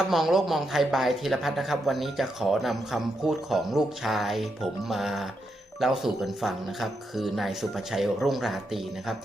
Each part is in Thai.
ครับมองโลกมองไทยบายธีรพัฒน์นะครับ วันนี้จะขอนำคำพูดของลูกชาย ผมมาเล่าสู่กันฟังนะครับ คือนายสุภชัยรุ่งราตรีนะครับ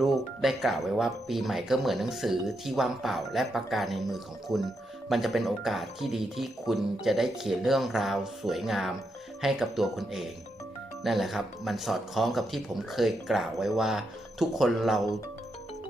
ลูกได้กล่าวไว้ว่าปีใหม่ก็เหมือนหนังสือที่ว่างเปล่าและปากกาในมือของคุณ มันจะเป็นโอกาสที่ดีที่คุณจะได้เขียนเรื่องราวสวยงาม ให้กับตัวคุณเอง นั่นแหละครับ มันสอดคล้องกับที่ผมเคยกล่าวไว้ว่า ทุกคนเรา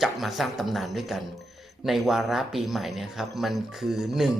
จะมาสร้างตำนานด้วยกัน ในวาระปีใหม่เนี่ยครับมันคือหนึ่ง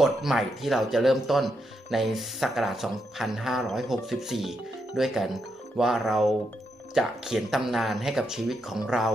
บทใหม่ที่เราจะเริ่มต้นในศักราช 2564 ด้วยกันว่าเราจะเขียนตำนานให้กับชีวิตของเรา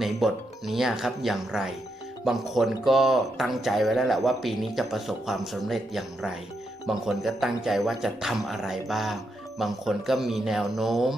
ในบทนี้ครับอย่างไร บางคนก็ตั้งใจไว้แล้วแหละว่าปีนี้จะประสบความสำเร็จอย่างไร บางคนก็ตั้งใจว่าจะทำอะไรบ้าง บางคนก็มีแนวโน้ม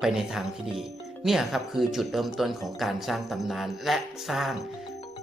ไปในทางที่ดี เนี่ยครับคือจุดเริ่มต้นของการสร้างตำนานและสร้าง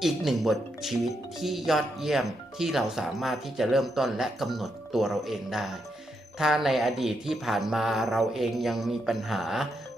อีกหนึ่งบทชีวิตที่ยอดเยี่ยมที่เราสามารถที่จะเริ่มต้นและกำหนดตัวเราเองได้ ถ้าในอดีตที่ผ่านมาเราเองยังมีปัญหา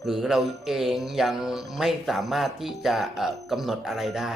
หรือเราเองยังไม่สามารถที่จะกำหนดอะไรได้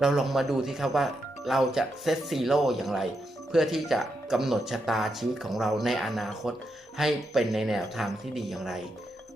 เราลองมาดูที่ครับว่าเราจะเซตซีโร่อย่างไร เพื่อที่จะกำหนดชะตาชีวิตของเราในอนาคต ให้เป็นในแนวทางที่ดีอย่างไร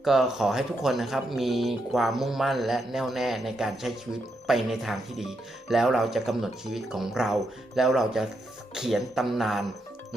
ก็ขอให้ทุกคนนะครับมีความมุ่งมั่นและแน่วแน่ในการใช้ชีวิตไปในทางที่ดี แล้วเราจะกำหนดชีวิตของเรา แล้วเราจะเขียนตำนาน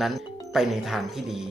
นั้นไปในทางที่ดี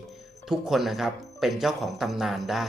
ทุกคนนะครับเป็นเจ้าของตำนานได้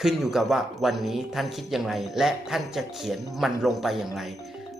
ขึ้นอยู่กับว่าวันนี้ท่านคิดอย่างไร และท่านจะเขียนมันลงไปอย่างไร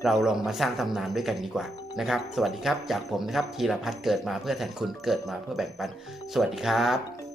เราลองมาสร้างตำนานด้วยกันดีกว่านะครับ สวัสดีครับจากผมนะครับธีรพัฒน์เกิดมาเพื่อแทนคุณเกิดมาเพื่อแบ่งปัน สวัสดีครับ